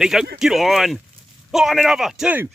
There you go. Get on. Oh, on another. Two.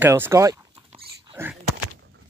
Go, Sky.